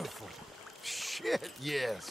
beautiful. Shit, yes.